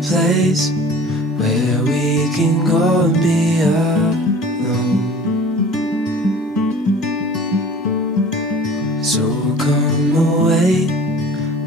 place where we can go and be alone. So come away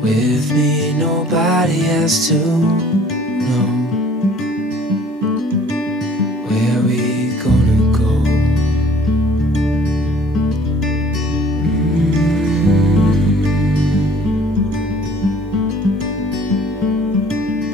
with me, nobody has to know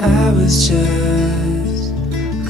I was just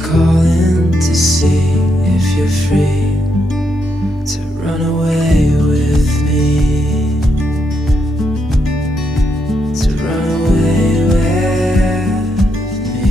calling to see if you're free to run away with me. To run away with me.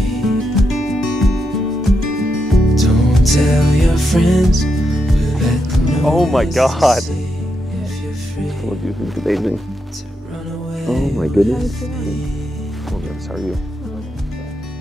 Don't tell your friends. We'll let them know Oh my God. to see you're free I love you. Amazing. to run away Oh my goodness. Oh, goodness, how are you?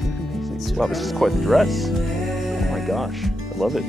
Amazing. Wow, this is quite the dress. Oh my gosh, I love it.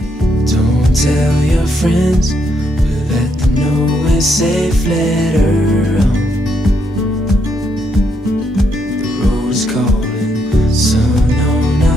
Don't tell your friends, let them know we're safe later on.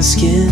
Skin,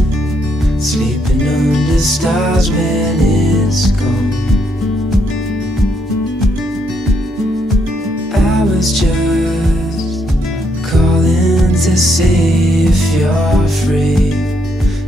sleeping under stars when it's gone. I was just calling to see if you're free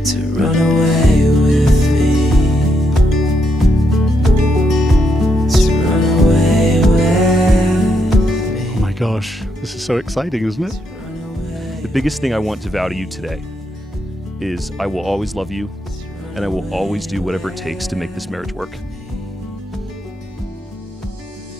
to run away with me. To run away with me. Oh my gosh, this is so exciting, isn't it? The biggest thing I want to vow to you today is I will always love you and I will always do whatever it takes to make this marriage work.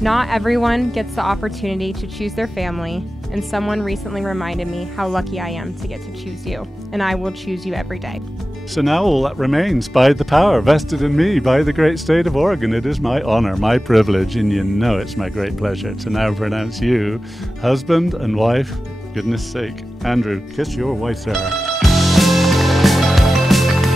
Not everyone gets the opportunity to choose their family, and someone recently reminded me how lucky I am to get to choose you, and I will choose you every day. So now all that remains, by the power vested in me by the great state of Oregon, it is my honor, my privilege, and you know it's my great pleasure to now pronounce you husband and wife. Goodness sake. Andrew, kiss your wife, Sarah.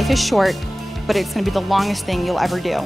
Life is short, but it's going to be the longest thing you'll ever do.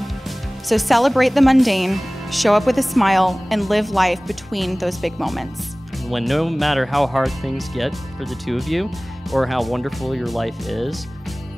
So celebrate the mundane, show up with a smile, and live life between those big moments. when no matter how hard things get for the two of you or how wonderful your life is,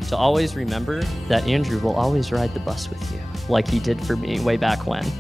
to always remember that Andrew will always ride the bus with you, like he did for me way back when.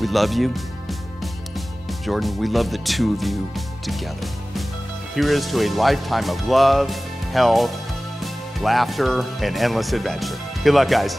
We love you. Jordan, we love the two of you together. Here's to a lifetime of love, health, laughter, and endless adventure. Good luck, guys.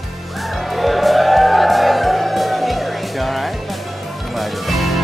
All right.